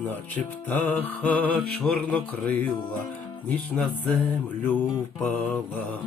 наче птаха чорнокрила, ніч на землю впала,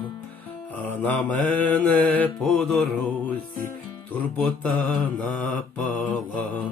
а на мене по дорозі турбота напала,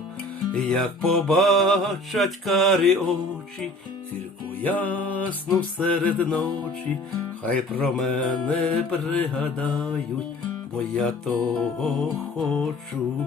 як побачать карі очі, зірку ясну серед ночі, хай про мене пригадають, бо я того хочу,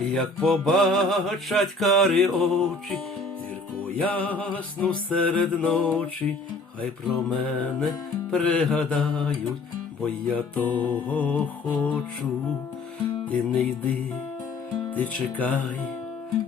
як побачать карі очі, ясну серед ночі, хай про мене пригадають, бо я того хочу, ти не йди, ти чекай,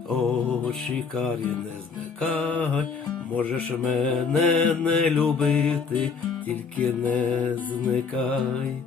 очі карі не зникай, можеш мене не любити, тільки не зникай.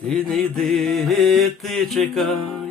Ти не йди, ти чекай,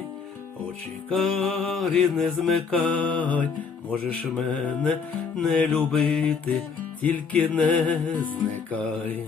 очі карі не змикай, можеш мене не любити, тільки не зникай.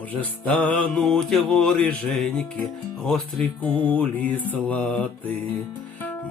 Може, стануть воріженьки, гострі кулі слати,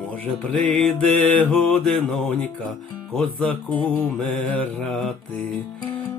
може, прийде годинонька, козаку мерати,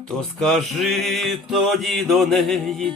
то скажи тоді до неї,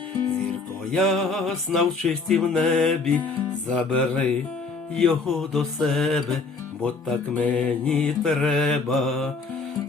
ясна в чистім небі, забери його до себе, бо так мені треба,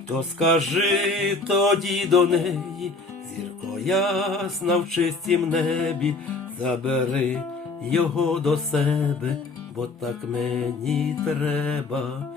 то скажи тоді до неї, зірко ясна в чистім небі, забери його до себе, бо так мені треба,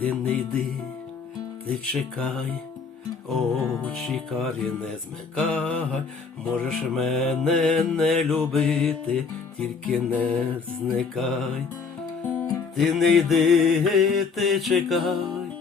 ти не йди, ти чекай. Очі карі не змикай, можеш мене не любити, тільки не зникай. Ти не йди, ти чекай,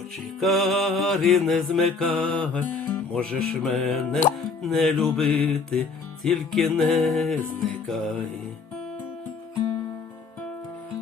очі карі не змикай, можеш мене не любити, тільки не зникай.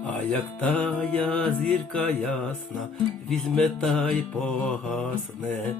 А як тая зірка ясна, візьме та й погасне,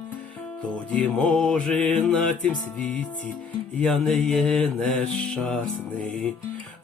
тоді, може, на тім світі я не є нещасний.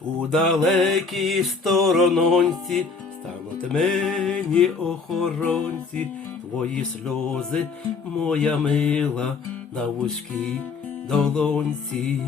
У далекій сторононці стануть мені охоронці, твої сльози, моя мила, на вузькій долонці.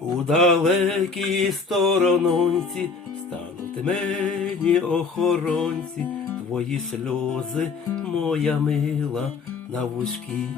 У далекій сторононці стануть мені охоронці, твої сльози, моя мила, на вузькій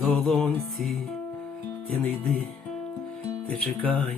долонці. Ти не йди, ти чекай,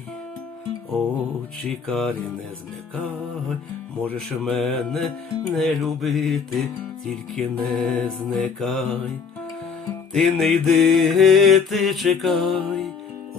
очі карі не змикай, можеш мене не любити, тільки не зникай. Ти не йди, ти чекай,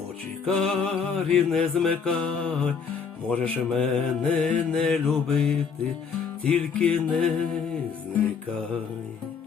очі карі не змикай, можеш мене не любити, тільки не зникай.